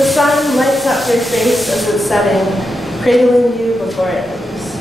sun lights up your face as it's setting, cradling you before it leaves.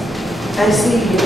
I see you.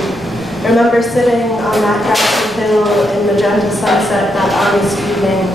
Remember sitting on that grassy hill in magenta sunset that August evening.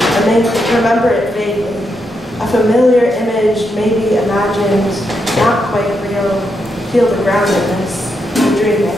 I make, remember it vaguely. A familiar image, maybe imagined, not quite real. Feel the groundedness. Dreaming.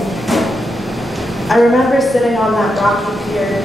I remember sitting on that rocky pier,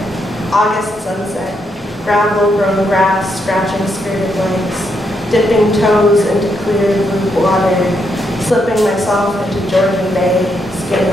August sunset, gravel-grown grass scratching skirted legs, dipping toes into clear blue water, slipping myself into Georgian Bay, skinny.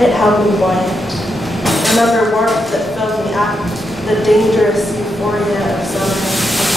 It held me buoyant. Remember warmth that filled me up, the dangerous euphoria of summer,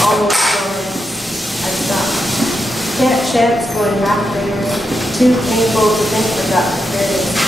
almost romance. I stopped. Can't chance going back there, too painful to think that experience.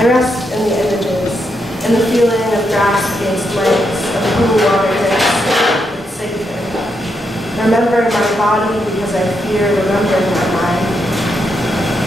I rest in the images, in the feeling of grass against legs, of cool water. Remember my body because I fear remembering my mind.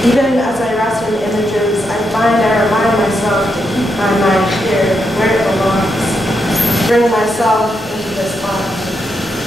Even as I rest in images, I find I remind myself to keep my mind here, where it belongs. Bring myself into this body.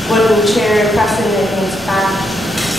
Wooden chair pressing against back,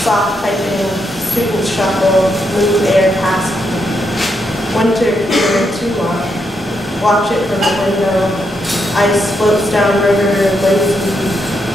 soft piping, students shuffle, move air past me. Winter here too long. Watch it from the window. Ice floats down river, lazy.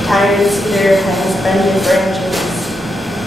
Tired cedar has bending branches.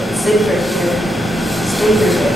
It's sacred here. Stay here.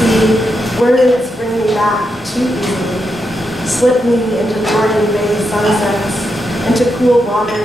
See, words bring me back too easily. Slip me into Georgian Bay sunsets, into cool water.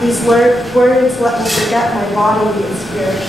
These wor- words let me forget my body and spirit.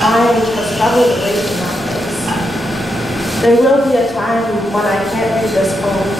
Mind has traveled away from that place. There will be a time when I can't read this poem.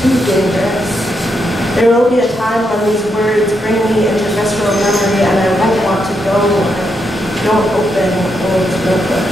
Too dangerous. There will be a time when these words bring me into visceral memory and I won't want to go don't open old notebook.